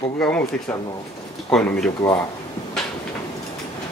僕が思う関さんの声の魅力は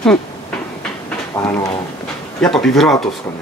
うん。あのやっぱビブラートですかね。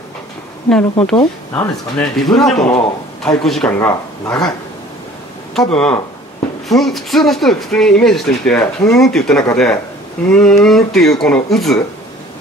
なるほど。なんですかね。ビブラートの滞空時間が長い。多分ふ普通の人で普通にイメージしてみてふーんって言った中でうーんっていうこの渦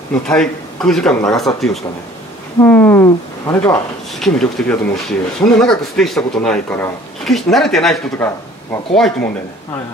の滞空時間の長さっていうんですかね。うん。あれがすげえ魅力的だと思うしそんな長くステイしたことないから聞き慣れてない人とかは怖いと思うんだよね。はいはいは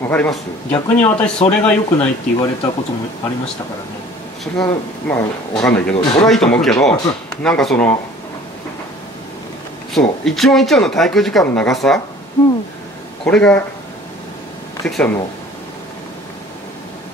い。わかります？逆に私それが良くないって言われたこともありましたからね。それはまあわかんないけどそれはいいと思うけど なんかそのそう一音一音の滞空時間の長さ？うん。これが関さんの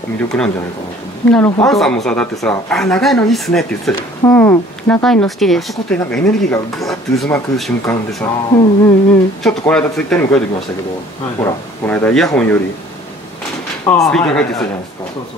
魅力なんじゃないかなと思う。なるほど。アンさんもさだってさ「あ長いのいいっすね」って言ってたじゃん。うん長いの好きです。あそこってなんかエネルギーがぐーって渦巻く瞬間でさあうんうんうん。ちょっとこの間ツイッターにも書いておきましたけど、はい。ほらこの間イヤホンよりあスピーカーが入ってたじゃないですか。そうそうそう。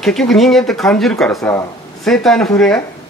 結局人間って感じるからさ声帯の震え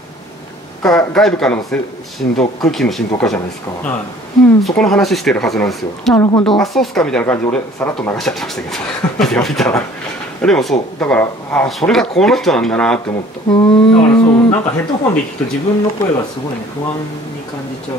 か外部からのせ振動空気の振動かじゃないですか、はうん。そこの話してるはずなんですよ。なるほど。あそうっすかみたいな感じで俺さらっと流しちゃってましたけど。ビデオ見たらでもそうだからああそれがこの人なんだなって思った。だからそうなんかヘッドホンで聞くと自分の声がすごいね不安に感じちゃう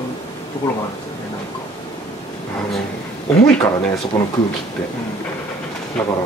ところがあるんですよねなんか、あの重いからねそこの空気って。だから。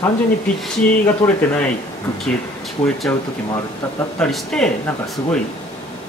単純にピッチが取れてないく聞え聞こえちゃう時もあるだだったりしてなんかすごい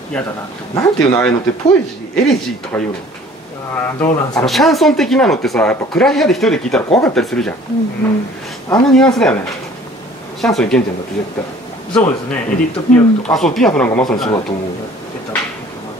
嫌だなって思う。なんていうのああいうのってポエジーエレジーとかいうの？ああどうなんですか、ね、あのシャンソン的なのってさやっぱ暗い部屋で一人で聞いたら怖かったりするじゃん。うん。うんあのニュアンスだよね。シャンソンいけんじゃんだって絶対。そうですね、うん。エディット・ピアフとか、あそうピアフなんかまさにそうだと思う、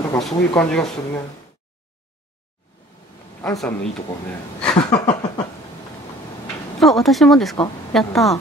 だからそういう感じがするね。アンさんのいいところね。あ私もですか？やった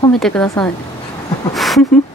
褒めてください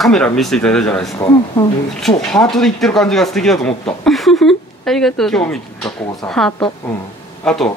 カメラ見せていただいたじゃないですか、うんうん。うん超ハートで言ってる感じが素敵だと思った。ありがとう今日見たここさ。すハート。うん。あと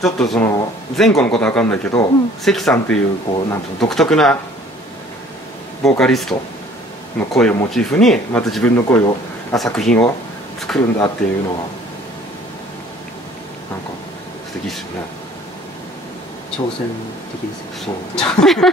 ちょっとその前後のことは分かんないけど、うん。関さんっていうこうなんていうの独特なボーカリストの声をモチーフにまた自分の声をあ作品を作るんだっていうのはなんか素敵ですよね挑戦的ですよね。そう。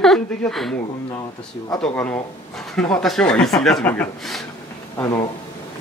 挑戦的だと思うこんな私を。あとあの こんな私は言い過ぎだと思うけど。あの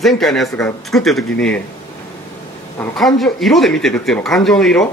前回のやつが作ってる時にあの感情色で見てるっていうの感情の色？は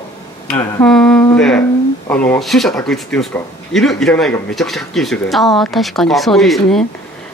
いはうーでんあの取捨択一っていうんですか？いるいらないがめちゃくちゃはっきりしてて。ああ確かにそうですね。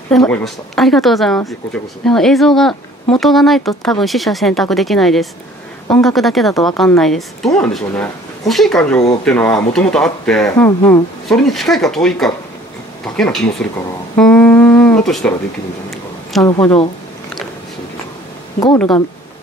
でもと思いました。ありがとうございます。こちらこそ。でも映像が元がないと多分取捨選択できないです。音楽だけだと分かんないです。どうなんでしょうね欲しい感情っていうのはもともとあってうんうん。うそれに近いか遠いかだけな気もするからーん。だとしたらできるんじゃないかな。なるほど。そういう。ゴールが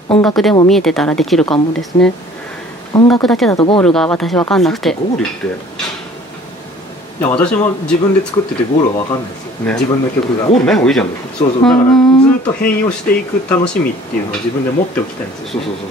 音楽でも見えてたらできるかもですね。音楽だけだとゴールが私分かんなくて。ゴールって？いや私も自分で作っててゴールは分かんないですよ、ね。自分の曲が。ゴールない方がいいじゃんそうそうだからうん。ずっと変容していく楽しみっていうのを自分で持っておきたいんですよ、ね、そうそうそうそう。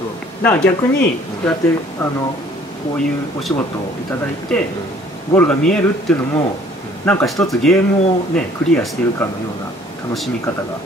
そうだから逆にこうやってあのこういうお仕事をいただいてゴールが見えるっていうのもなんか一つゲームをねクリアしてるかのような楽しみ方が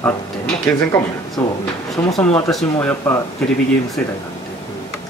あって、まあ健全かもね。そう、そもそも私もやっぱテレビゲーム世代なんで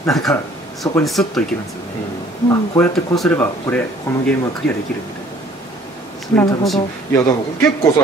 なんかそこにスッといけるんですよね、うん。あこうやってこうすればこれこのゲームはクリアできるみたいな。そういう楽しみ。いやだから結構さ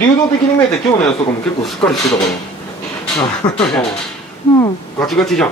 流動的に見えて今日のやつとかも結構しっかりしてたから。うん。ガチガチじゃん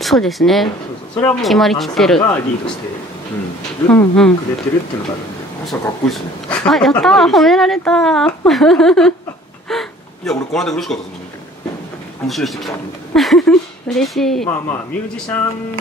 そうですね。そうそう。それはもう決まりきってる。アンさんがリードしてる、うんうん。くれてるっていうのがあるんで朝かっこいいっすね。あやったー。褒められたー。いや俺この間嬉しかったですもん面白い人来た嬉しい。まあまあミュージシャン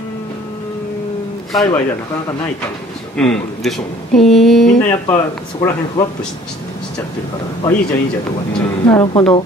界隈ではなかなかないタイプでしょ、う。んでしょうね。へみんなえやっぱそこら辺ふわっとしししちゃってるからあいいじゃんいいじゃんとか言っちゃう、うんなるほど。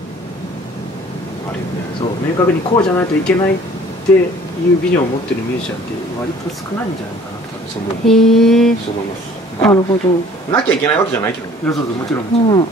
あるよね。そう明確にこうじゃないといけないっていうビジョンを持ってるミュージシャンって割と少ないんじゃないかなと。そう思う。へえそう思います。なるほど。なきゃいけないわけじゃないけどね。いやそうそうもちろんもちろん、うんはい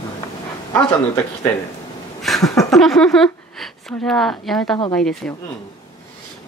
あんさんの歌聞きたいね。それはやめた方がいいですよ。うん。一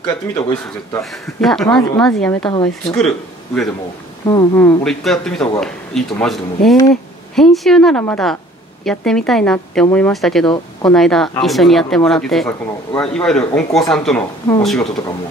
回やってみた方がいいですよ絶対。いや まずまずやめた方がいいですよ。作る上でも。うんうん。俺一回やってみた方がいいとマジで思うえー、編集ならまだやってみたいなって思いましたけどこの間あ一緒にやってもらって。このわいわゆる音工さんとのお仕事とかも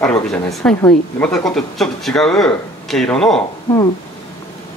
あるわけじゃないですか、はいはい。でまたちょっと違う毛色のうん。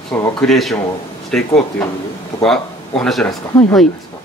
そのクリエーションをしていこうっていうとこはお話じゃないですかはいはいじゃないですか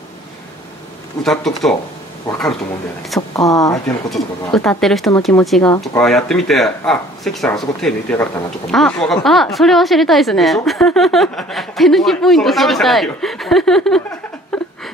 歌っとくと分かると思うんだよね。そっか。相手のこととかが。歌ってる人の気持ちが。とかやってみてあ関さんあそこ手抜いてやがったなとかもああそれは知りたいですね。手抜きポイント知りたい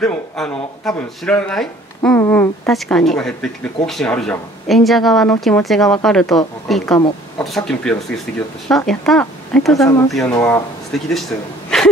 でもあの多分知らない？うんうん確かに。ことが減ってきて好奇心あるじゃん。演者側の気持ちが分かるといいかも。あとさっきのピアノすげえ素敵だったし。あやった。ありがとうございさんのますピアノは素敵でしたよ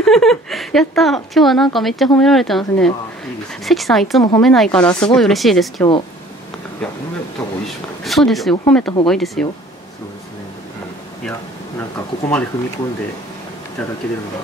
やった。今日はなんかめっちゃ褒められてますね。あいいですね。関さんいつも褒めないからすごい嬉しいです今いや褒めた方がいいでしょ。日そうですよ。褒めた方がいいですよ。そうですね。いやなんかここまで踏み込んでいただけるのが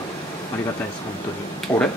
ありがたいです本当に。俺？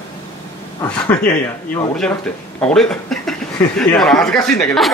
いやいやあ今俺じゃなくて。あ俺？いや恥ずかしいんだけど使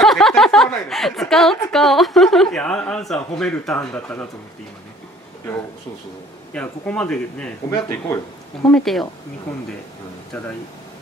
わないのい使おう使おう。いやアンさん褒めるターンだったなと思って今ね。やそうそう。いやここまでね。褒め合っていこうよ、褒めてよ。踏み込んでいただ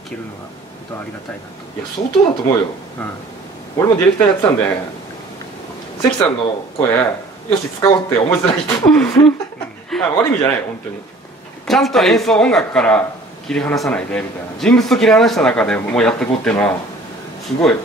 けるのが本当ありがたいなと。いや相当だと思うよ。う俺もディレクターやってたんで関さんの声よし使おうって思いづらい人 あ悪い意味じゃないよ本当に。ちゃんと演奏音楽から切り離さないでみたいな。人物と切り離した中でもうやっていこうっていうのはすごい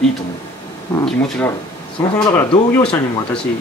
いいと思う、うん。気持ちがある。そもそもだから同業者にも私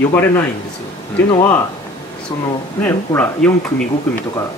呼ばれないんですよ、うん。っていうのはそのね、ほら4組5組とか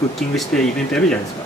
ブッキングしてイベントやるじゃないですか。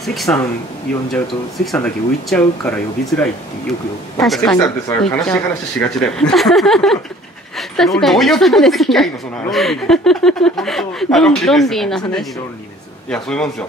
関さん呼んじゃうと関さんだけ浮いちゃうから呼びづらいってよくよなんか確かに。関さんってさ悲しい話しがちだよ 確かに。どういう気持ちで聞きゃいいのその論話。ロンリーですねロンリーですよ、いやそういうもんですよ。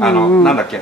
うあの、うんうん。なんだっけ。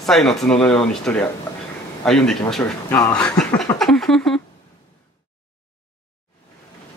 サイの角のように一人歩んでいきましょうよ。ん、あ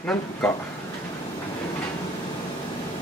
なんか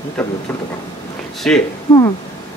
インタビュー取れたかな？しうん。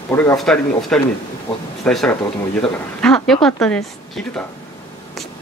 俺が二人にお二人にお伝えしたかったことも言えたから。あよかったです。聞いてた？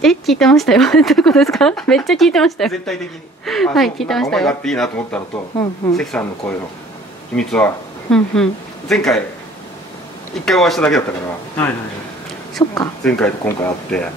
え聞いてましたよ。どういうことですか？めっちゃ聞いてましたよ。全体的に。はい聞いてましたよ。思いがあっていいなと思ったのと、うんうん。関さんの声の秘密は。うんうん。前回一回お会いしただけだったから。あはいはいはい。そっか。前回と今回会っていや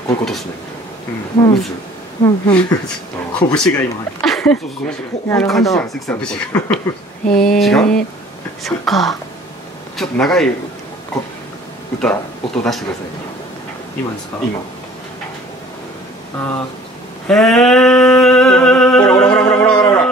こういうことっすね。うん。うん。渦うんうん。拳が今そうそうそうここういう感じじゃん関さんの声へ違えそっか。ちょっと長いこ歌音出してください今ですか今あーへえほらほらほらほらほらほらほら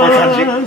こういう感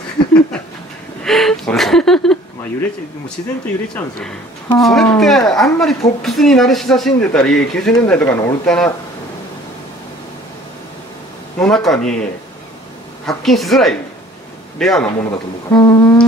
それそれまあ揺れちゃうもう自然と揺れちゃうんですよね。それってはあんまりポップスに慣れ親しんでたり90年代とかのオルタナの中に発見しづらいレアなものだと思うから、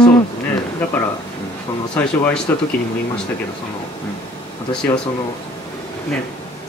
そうですね。だからその最初お会いした時にも言いましたけどその私はそのね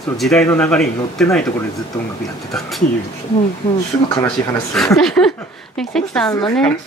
その時代の流れに乗ってないところでずっと音楽やってたっていう。うんうん。すぐ悲しい話する。で関さんのね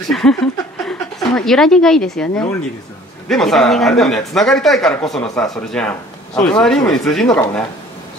その揺らぎがいいですよね。論理ですよでもさあれだよねつながりたいからこそのさそれじゃん。そうですアトナリウムに通じるのかもね。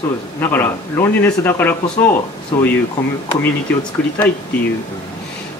そうです。だから論理ネスだからこそそういうコミュコミュニティを作りたいっていう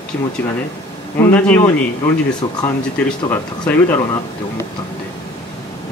気持ちがね同じように論理ネスを感じてる人がたくさんいるだろうなって思ったんで。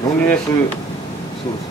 ロンリネスそうそう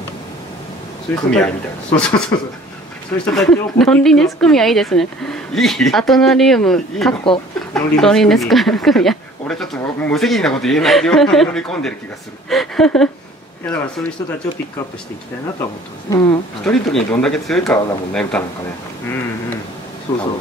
そういう人た組合みたいな。そうそうそうそうそういう人たちをロンリネス組合いいですね。いい。アトナリウムかっこロンリネス組合。俺ちょっと無責任なこと言えないように飲み込んでる気がする。いやだからそういう人たちをピックアップしていきたいなとは思ってます。ね、うん。一人の時にどんだけ強いかだもんね歌なんかね。うんうん。そうそう。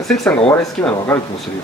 え関さんがお笑い好きなの分かる気もするよ。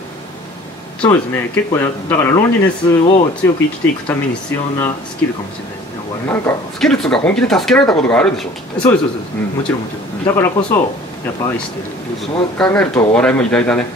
そうですね。結構やだからロンリネスを強く生きていくために必要なスキルかもしれないですなんかスキルツが本気で助けられたことがあるでしょきっと。そうですそうです、うん。もちろんもちろん、うん。だからこそやっぱ愛してるそう考えるとお笑いも偉大だね。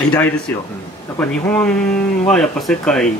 偉大ですよ、やっぱ日本はやっぱ世界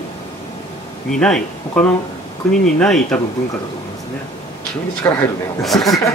にない他の国にない多分文化だと思いますね。急に力入るね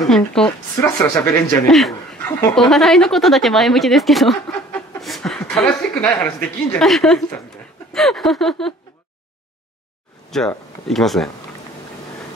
本当。スラスラ喋れんじゃねえよ。お笑いのことだけ前向きですけど。悲しくない話できんじゃねえ じゃあいきますね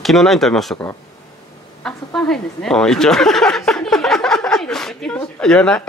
昨日何食べましたか？あそこから入るんですね。あ一応。いらない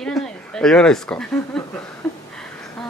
いらない？いらないですか？いらないですか？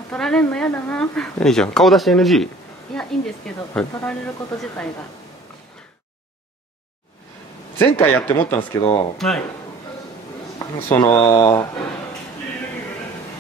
取られるの嫌だな。いいじゃん。顔出し NG いやいいんですけど、はい。取られること自体が。前回やって思ったんですけどはい。その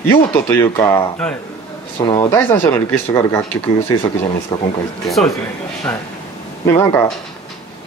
用途というかはい。その第三者のリクエストがある楽曲制作じゃないですか今回って。そうですね。はいでもなんか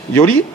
より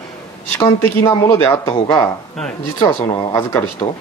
主観的なものであった方が、はい。実はその預かる人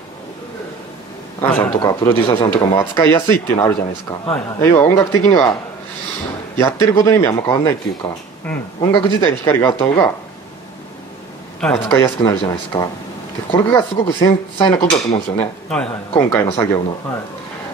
アンさんとはいはいはい。かプロデューサーさんとかも扱いやすいっていうのあるじゃないですか、はいはい要は音楽的にはやってることの意味はあんま変わんないっていうかうん。音楽自体に光があった方がはい扱いやすくなるじゃないですか、でこれがすごく繊細なことだと思うんですよね。はいはいはい。今回の作業の。は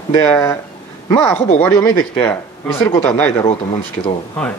い。でまあほぼ終わりを見てきて見せることはないだろうと思うんですけど、はい。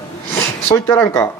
そういったなんか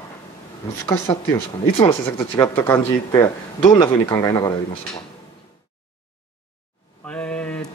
難しさっていうんですかね。いつもの制作と違った感じってどんなふうに考えながらやりましたか？えっ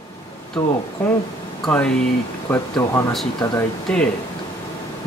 と今回こうやってお話しいただいて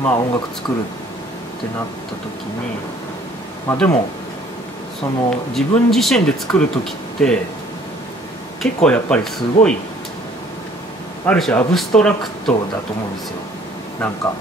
まあ音楽作るってなった時にまあでもその自分自身で作る時って結構やっぱりすごいある種アブストラクトだと思うんですよ。なんか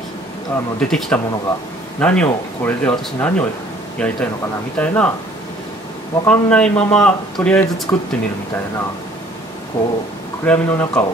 あの出てきたものが。何をこれで私何をやりたいのかなみたいな分かんないままとりあえず作ってみるみたいなこう暗闇の中をこ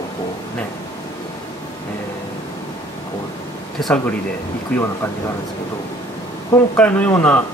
うね、えーこう手探りで行くような感じがあるんですけど今回のような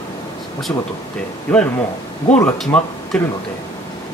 お仕事っていわゆるもうゴールが決まってるので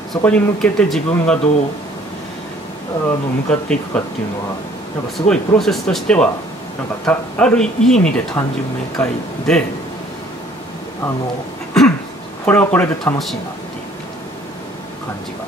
そこに向けて自分がどうあの向かっていくかっていうのはなんかすごいプロセスとしてはなんかたあるいい意味で単純明快であの これはこれで楽しいなっていう感じが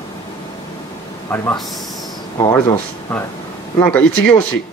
あります。あありがとうございます。はい。なんか一行詞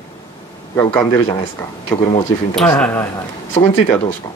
が浮かんでるじゃないですか。曲のモチーフに対して、はいはいはいはい。そこについてはどうですか？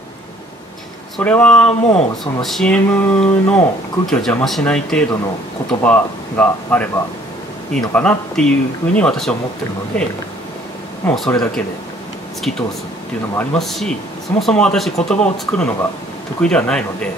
それはもうその CM の空気を邪魔しない程度の言葉があればいいのかなっていうふうに私は思ってるのでもうそれだけで突き通すっていうのもありますしそもそも私言葉を作るのが得意ではないので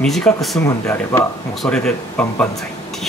短く済むんであればもうそれで万々歳ってい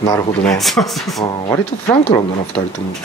う。なるほどね。そうそうそう。ああ割とフランクなんだな2人とも。も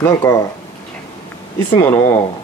うなんかいつもの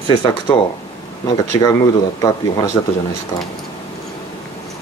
制作となんか違うムードだったっていうお話だったじゃないですか。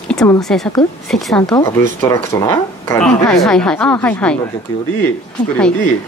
いつもの制作？関さんと？アブストラクトな？感じではいはいはい。あはいはい。自分の曲より作るより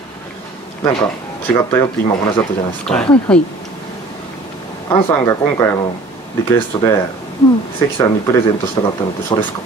なんか違ったよって今お話だったじゃないですか、はいはい。はい、アンさんが今回あのリクエストでうん、関さんにプレゼントしたかったのってそれですか？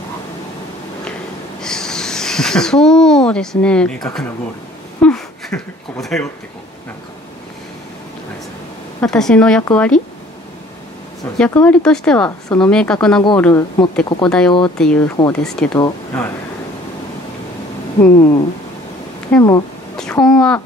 そうですね。明確なゴール。ここだよってこうなんか私の役割？役割としてはその明確なゴール持ってここだよっていう方ですけど。はいうん。でも基本は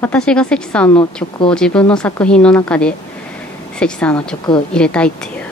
私が関さんの曲を自分の作品の中で関さんの曲を入れたいっていう。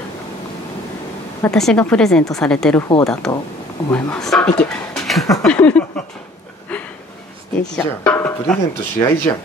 私がプレゼントされてる方だと思います。いけ。よいしょ。じゃあプレゼントし合いじゃん。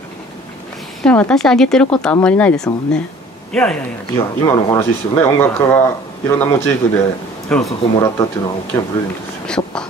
でも私あげてることあんまりないですもんね。いやいやいや。いや今のお話ですよね。音楽家がいろんなモチーフでこうもらったっていうのは大きなプレゼントですよ。そっか。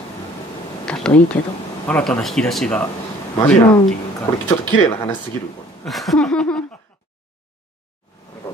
だといいけど新たな引き出しがマジな、うんっていうこれちょっと綺麗な話すぎる。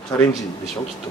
チャレンジでしょ？きっと。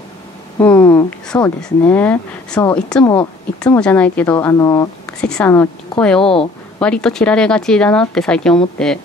うんそうですね。そういつもいつもじゃないけどあの関さんの声を割と切られがちだなって最近思って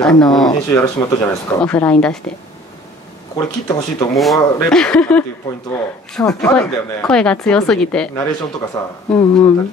あの俺編集やらせてもらったじゃないですか。オフライン出して。これ切ってほしいと思われるなっていうポイントそう あ声るんだよね。声が強すぎて。ナレーションとかさうんうん。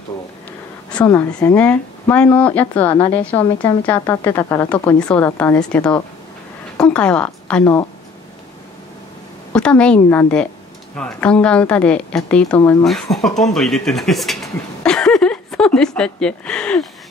そうなんですよね前のやつはナレーションめちゃめちゃ当たってたから特にそうだったんですけど今回はあの歌メインなんではい。ガンガン歌でやっていいと思います。ほとんど入れてないですけどね。そうでしたっけ？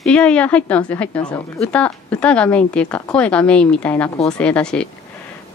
いやいや入ってますよ入ってますよ。歌歌がメインっていうか声がメインみたいな構成だし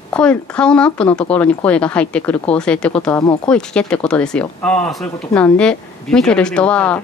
声顔のアップのところに声が入ってくる構成ってことはもう声聞けってことですよ。ああそういうことか。なんで見てる人は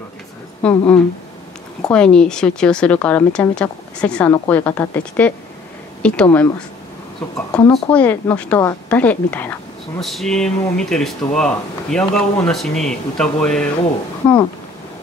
うんうん声に集中するからめちゃめちゃ関さんの声が立ってきていいと思います。そっか。この声の人は誰みたいな。その CM を見てる人は嫌顔なしに歌声をうん。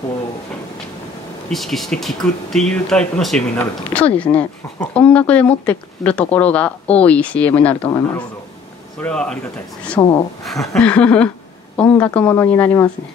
こう意識して聴くっていうタイプの CM になると。そうですね。音楽で持ってるところが多い CM になると思います。なるほど。それはありがたいですね。そう。音楽ものになりますね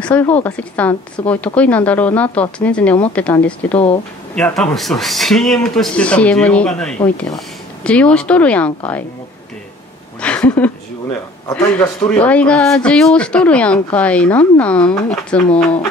そういう方が関さんすごい得意なんだろうなとは常々思ってたんですけど。いや多分そう。CM として多分需 CM に要がない。おいては。需要しとるやんかい。思っておりますので需要ね。値がしとるやん具合が需要しとるやんかい。なんなん？いつも。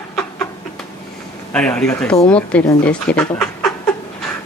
あいやありがたいです、ね、と思ってるんですけれど。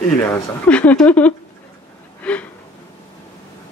いいねあんさん。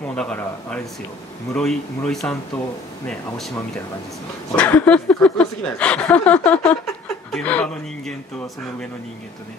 もうだからあれですよ室井室井さんとね青島みたいな感じですよ。そうかっこよすぎないですか？現場の人間とその上の人間とね、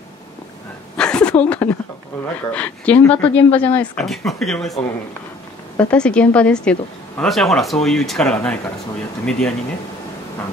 はい、そうかな。なんか現場と現場じゃないですか？あ現場現場です、うん。私現場ですけど。私はほらそういう力がないからそうやってメディアにねあの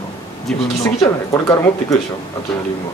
自分の。引きすぎじゃない？これから持っていくでしょ？アドレナリンは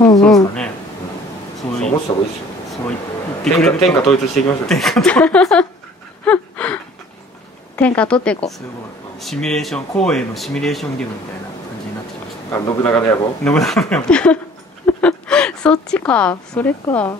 うんうん。そうですかね、そういう。そう思ってた方がいいですよ。そう言ってく天れると。下天下統一していきましょう。天下統一天下取っていこすごい。シミュレーション光栄のシミュレーションゲームみたいな感じになってきましたあ信長の野望？信長の野望。う そっちか。それか。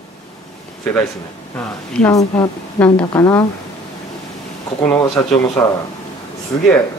世代っすね。ああいいですね。なんかなんだかな。ここの社長もさすげえ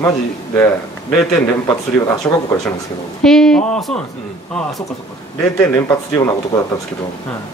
マジで0点連発するようなあ小学校から一緒なんですけど。へえ。ああそうなんですね、ああそっかそっか。0点連発するような男だったんですけどうん。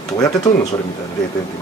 どうやって取るの？それみたいな0点って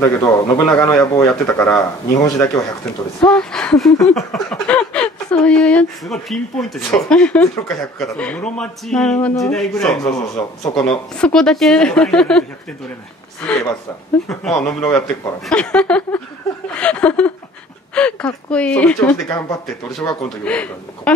だけど信長の野望をやってたから日本史だけは100点取れてた。わそういうやつ。すごいピンポイントじゃそないうです0か100かだった。か室町時なるほど代ぐらいの。そうそうそうそう。そこのそこだけ。そこら辺じゃないと100点取れない。すげえバズさん。ああ信長やってっから。かっこそい。いの調子で頑張ってって俺小学校の時思ったんでここ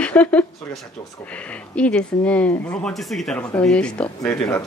それが社長ですここ。いいですね。室町過ぎたらまたそういう0点人が0点だっ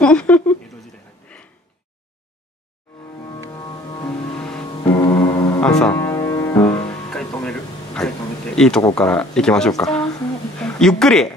アンさん。一回止める。一はい。回止めて、いいとこから行きましょうか。ゆっくり。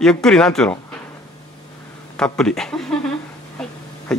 ゆっくりなんていうの？たっぷり。はい。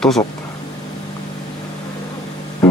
どうぞ。う